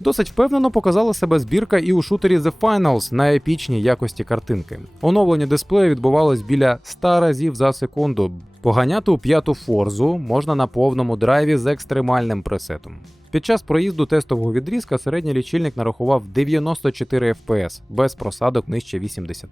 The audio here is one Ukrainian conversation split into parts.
Досить впевнено показала себе збірка і у шутері The Finals на епічній якості картинки. Оновлення дисплею відбувалось біля 100 разів за секунду. Поганяти у п'яту форзу можна на повному драйві з екстремальним пресетом. Під час проїзду тестового відрізка середній лічильник нарахував 94 FPS без просадок нижче 80.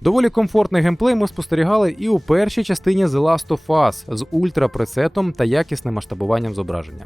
Доволі комфортний геймплей ми спостерігали і у першій частині The Last of Us з ультрапресетом та якісним масштабуванням зображення.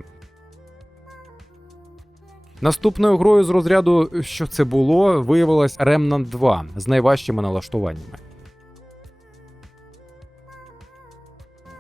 Наступною грою з розряду, що це було, виявилась Remnant 2 з найважчими налаштуваннями.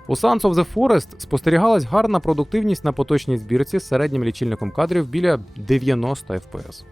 У Sons of the Forest спостерігалась гарна продуктивність на поточній збірці з середнім лічильником кадрів біля 90 FPS.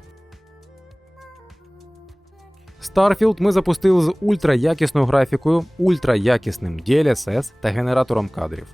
Starfield ми запустили з ультраякісною графікою, ультраякісним DLSS та генератором кадрів.